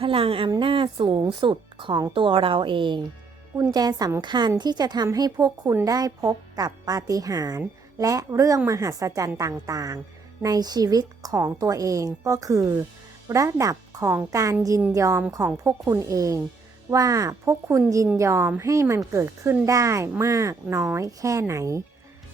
พลังอำนาจสูงสุดของตัวเราเอง กุญแจสำคัญที่จะทำให้พวกคุณได้พบกับปาฏิหาริย์และเรื่องมหัศจรรย์ต่างๆ ในชีวิตของตัวเองก็คือ ระดับของการยินยอมของพวกคุณเอง ว่าพวกคุณยินยอมให้มันเกิดขึ้นได้มากน้อยแค่ไหน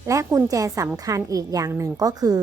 และกุญแจสำคัญอีกอย่างหนึ่งก็คือ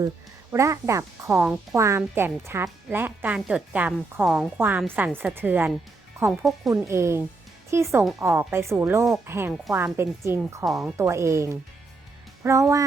ระดับของความแจ่มชัด และการจดจำของความสั่นสะเทือนของพวกคุณเอง ที่ส่งออกไปสู่โลกแห่งความเป็นจริงของตัวเอง เพราะว่า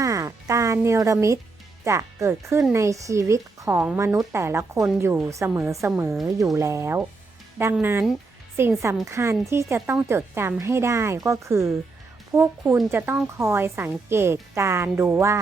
การเนรมิตจะเกิดขึ้นในชีวิตของมนุษย์แต่ละคนอยู่เสมอๆอยู่แล้ว ดังนั้นสิ่งสำคัญที่จะต้องจดจำให้ได้ก็คือ พวกคุณจะต้องคอยสังเกตการดูว่า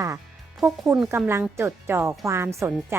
พวกคุณกำลังจดจ่อความสนใจ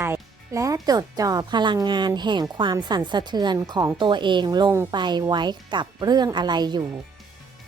และจดจ่อพลังงานแห่งความสั่นสะเทือนของตัวเองลงไปไว้กับเรื่องอะไรอยู่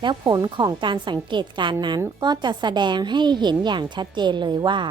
แล้วผลของการสังเกตการนั้นก็จะแสดงให้เห็นอย่างชัดเจนเลยว่า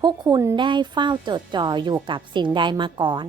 พวกคุณได้เฝ้าจดจ่ออยู่กับสิ่งใดมาก่อน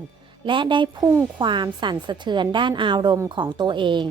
และได้พุ่งความสั่นสะเทือนด้านอารมณ์ของตัวเอง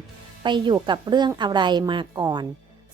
ไปอยู่กับเรื่องอะไรมาก่อน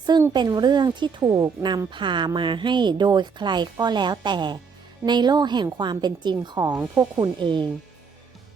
ซึ่งเป็นเรื่องที่ถูกนำพามาให้โดยใครก็แล้วแต่ในโลกแห่งความเป็นจริงของพวกคุณเอง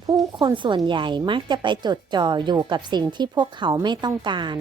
ผู้คนส่วนใหญ่มักจะไปจดจ่ออยู่กับสิ่งที่พวกเขาไม่ต้องการ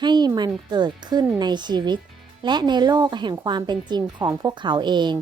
ให้มันเกิดขึ้นในชีวิต และในโลกแห่งความเป็นจริงของพวกเขาเอง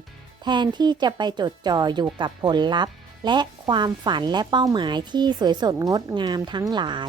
แทนที่จะไปจดจ่ออยู่กับผลลัพธ์ และความฝันและเป้าหมายที่สวยสดงดงามทั้งหลาย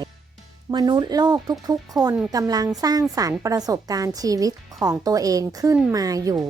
มนุษย์โลกทุกๆ คนกำลังสร้างสารรค์ประสบการณ์ชีวิตของตัวเองขึ้นมาอยู่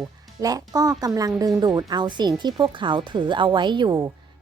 และก็กำลังดึงดูดเอาสิ่งที่พวกเขาถือเอาไว้อยู่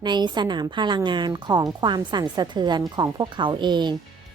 ในสนามพลังงานของความสั่นสะเทือนของพวกเขาเอง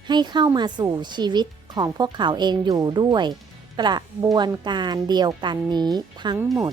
ให้เข้ามาสู่ชีวิตของพวกเขาเองอยู่ด้วย กระบวนการเดียวกันนี้ทั้งหมด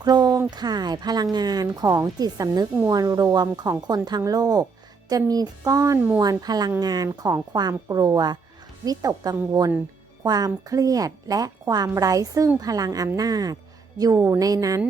โครงข่ายพลังงานของจิตสำนึกมวลรวมของคนทั้งโลก จะมีก้อนมวลพลังงานของความกลัว วิตกกังวล ความเครียดและความไร้ซึ่งพลังอำนาจ อยู่ในนั้น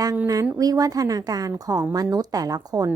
ดังนั้นวิวัฒนาการของมนุษย์แต่ละคน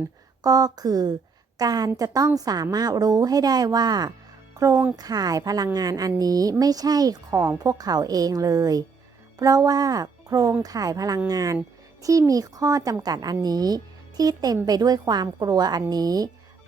ก็คือ การจะต้องสามารถรู้ให้ได้ว่า โครงข่ายพลังงานอันนี้ไม่ใช่ของพวกเขาเองเลย เพราะว่าโครงข่ายพลังงานที่มีข้อจำกัดอันนี้ที่เต็มไปด้วยความกลัวอันนี้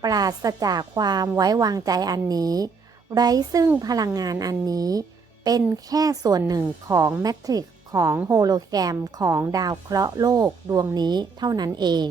ปราศจากความไว้วางใจอันนี้ ไร้ซึ่งพลังงานอันนี้ เป็นแค่ส่วนหนึ่งของแมทริกของโฮโลแกรมของดาวเคราะห์โลกดวงนี้เท่านั้นเอง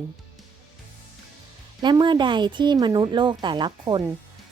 และเมื่อใดที่มนุษย์โลกแต่ละคน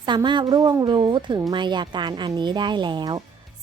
สามารถร่วงรู้ถึงมายาการอันนี้ได้แล้ว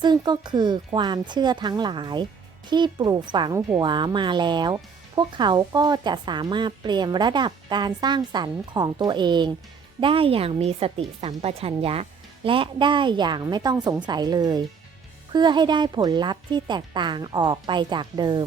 ซึ่งก็คือความเชื่อทั้งหลายที่ปลูกฝังหัวมาแล้ว พวกเขาก็จะสามารถเปลี่ยนระดับการสร้างสรรค์ของตัวเอง ได้อย่างมีสติสัมปชัญญะ และได้อย่างไม่ต้องสงสัยเลย เพื่อให้ได้ผลลัพธ์ที่แตกต่างออกไปจากเดิม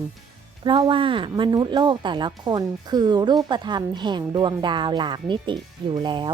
เพราะว่ามนุษย์โลกแต่ละคนคือรูปธรรมแห่งดวงดาวหลากมิติอยู่แล้ว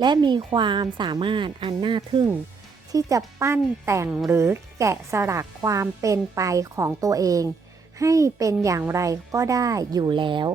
และมีความสามารถอันน่าทึ่ง ที่จะปั้นแต่งหรือแกะสลักความเป็นไปของตัวเอง ให้เป็นอย่างไรก็ได้อยู่แล้ว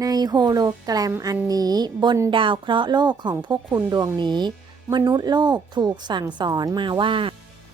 ในโฮโลแกรมอันนี้บนดาวเคราะห์โลกของพวกคุณดวงนี้ มนุษย์โลกถูกสั่งสอนมาว่า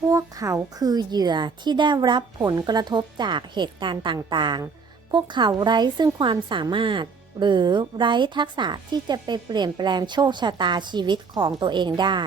พวกเขาคือเหยื่อที่ได้รับผลกระทบจากเหตุการณ์ต่างๆ พวกเขาไร้ซึ่งความสามารถ หรือไร้ทักษะที่จะไปเปลี่ยนแปลงโชคชะตาชีวิตของตัวเองได้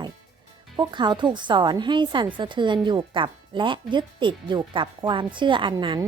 พวกเขาถูกสอนให้สั่นสะเทือนอยู่กับ และยึดติดอยู่กับความเชื่ออันนั้น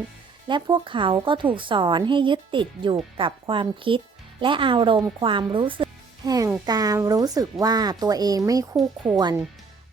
และพวกเขาก็ถูกสอนให้ยึดติดอยู่กับความคิด และอารมณ์ความรู้สึก แห่งการรู้สึกว่าตัวเองไม่คู่ควร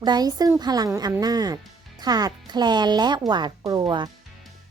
ไร้ซึ่งพลังอำนาจ ขาดแคลนและหวาดกลัว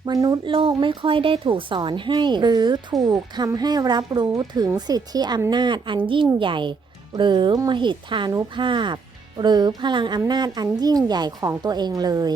มนุษย์โลกไม่ค่อยได้ถูกสอนให้ หรือถูกทำให้รับรู้ถึงสิทธิอำนาจอันยิ่งใหญ่ หรือมหิทธานุภาพ หรือพลังอำนาจอันยิ่งใหญ่ของตัวเองเลย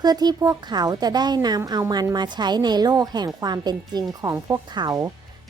เพื่อที่พวกเขาจะได้นำเอามันมาใช้ในโลกแห่งความเป็นจริงของพวกเขา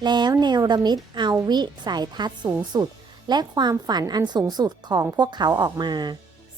แล้วเนรมิตเอาวิสัยทัศน์สูงสุด และความฝันอันสูงสุดของพวกเขาออกมา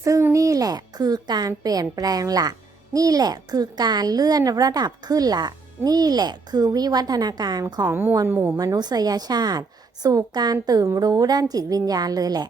ซึ่งนี่แหละคือการเปลี่ยนแปลงละนี่แหละคือการเลื่อนระดับขึ้นละนี่แหละคือวิวัฒนาการของมวลหมู่มนุษยชาติ สู่การตื่นรู้ด้านจิตวิญญาณเลยแหละ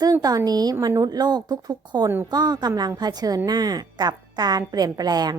ซึ่งตอนนี้มนุษย์โลกทุกๆ คนก็กำลังเผชิญหน้ากับ การเปลี่ยนแปลง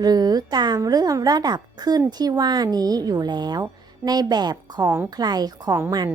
หรือการเลื่อนระดับขึ้นที่ว่านี้อยู่แล้ว ในแบบของใครของมัน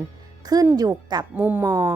ขึ้นอยู่กับมุมมอง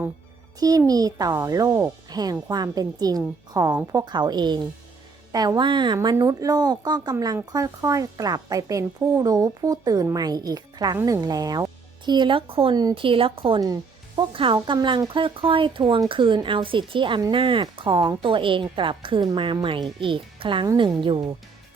ที่มีต่อโลกแห่งความเป็นจริงของพวกเขาเอง แต่ว่ามนุษย์โลกก็กำลังค่อยๆกลับไปเป็นผู้รู้ผู้ตื่นใหม่อีกครั้งหนึ่งแล้ว ทีละคนทีละคน วกเขากำลังค่อยๆ ทวงคืนเอาสิทธิอำนาจของตัวเองกลับคืนมาใหม่อีกครั้งหนึ่งอยู่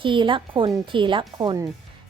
ทีละคนทีละคน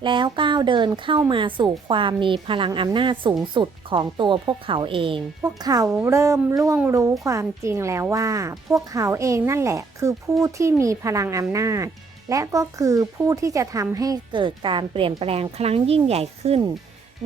แล้วก้าวเดินเข้ามาสู่ความมีพลังอำนาจสูงสุดของตัวพวกเขาเอง พวกเขาเริ่มล่วงรู้ความจริงแล้วว่า พวกเขาเองนั่นแหละคือผู้ที่มีพลังอำนาจ และก็คือผู้ที่จะทำให้เกิดการเปลี่ยนแปลงครั้งยิ่งใหญ่ขึ้น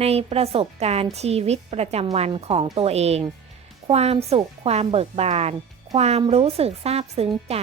ในประสบการณ์ชีวิตประจำวันของตัวเอง ความสุขความเบิกบาน ความรู้สึกซาบซึ้งใจ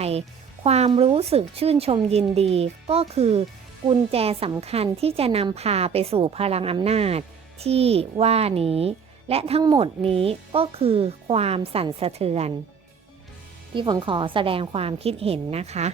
ความรู้สึกชื่นชมยินดี ก็คือกุญแจสำคัญที่จะนำพาไปสู่พลังอำนาจ ที่ว่านี้ และทั้งหมดนี้ก็คือความสั่นสะเทือนพี่ฝนขอแสดงความคิดเห็นนะคะ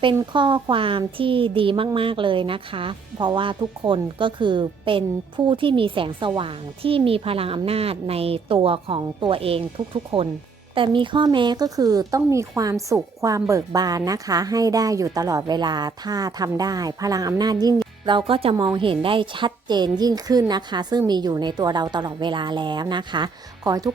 เป็นข้อความที่ดีมาก ๆ เลยนะคะ เพราะว่าทุกคนก็คือเป็นผู้ที่มีแสงสว่างที่มีพลังอำนาจในตัวของตัวเองทุกๆ คน แต่มีข้อแม้ก็คือต้องมีความสุขความเบิกบานนะคะ ให้ได้อยู่ตลอดเวลาถ้าทำได้พลังอำนาจยิ่งเราก็จะมองเห็นได้ชัดเจนยิ่งขึ้นนะคะ ซึ่งมีอยู่ในตัวเราตลอดเวลาแล้วนะคะ ขอให้ทุก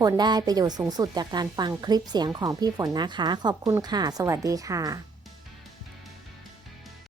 คนได้ประโยชน์สูงสุดจากการฟังคลิปเสียงของพี่ฝนนะคะ ขอบคุณค่ะ สวัสดีค่ะ